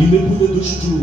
і не буде дощу,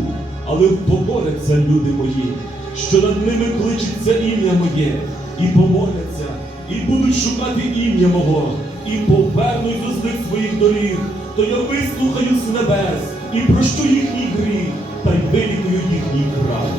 але помоляться люди мої, що над ними кличеться ім'я моє, і помоляться, і будуть шукати ім'я мого, і повернуть з них своїх доріг, то я вислухаю з небес і прощу їхній гріх, та й вилікую їхній край.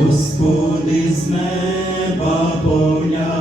Господи, з неба поглянь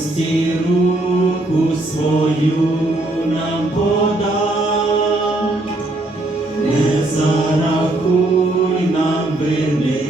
Милості руку свою нам подай, не зарахуй нам вини.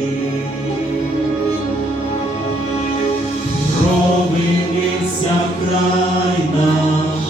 Провинився край наш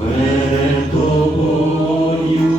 перед тобою,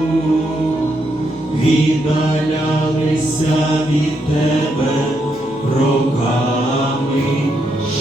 віддалялися від тебе роками,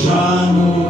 шанували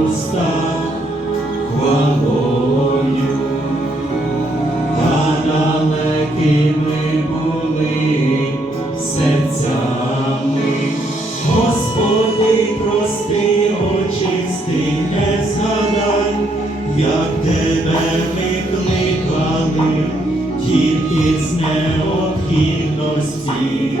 необхідності.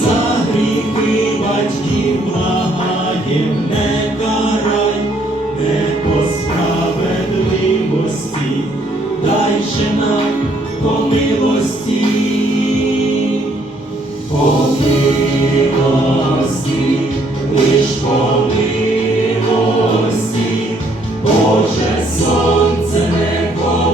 За гріхи батьків благаєм не карай, не по справедливості, дай же нам по милості. Помилості, лиш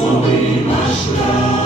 благослови наш край.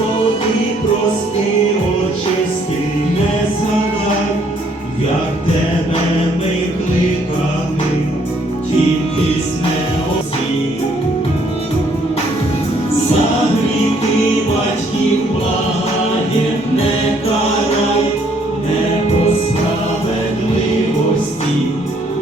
Господи, прости, очисти, не згадай, як тебе ми кликали, тільки з неосі. За гріхи батьків благаєм не карай, не по справедливості,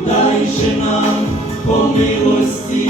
дай же нам по милості.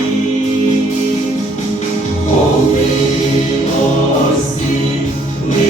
Помилості,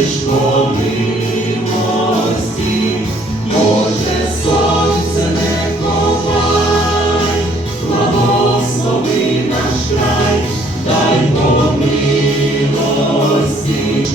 лиш помилості, Боже сонце не ховай, благослови наш край, дай помилості,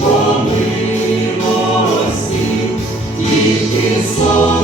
помилості, тільки сонце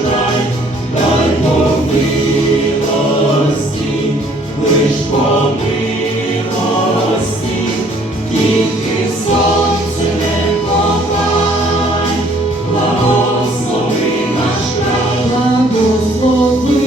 край, дай помилості, лиш помилості, тільки сонце не ховай, благослови. Наш край. Благослови,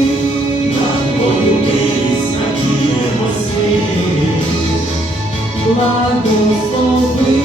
Твою милість надіємось ми, благослови,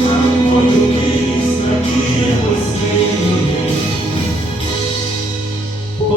Твою милість надіємось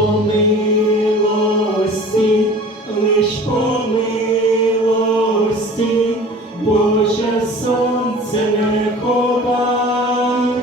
по лиш по Боже сонце не ховай,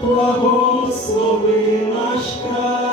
благослови наш край.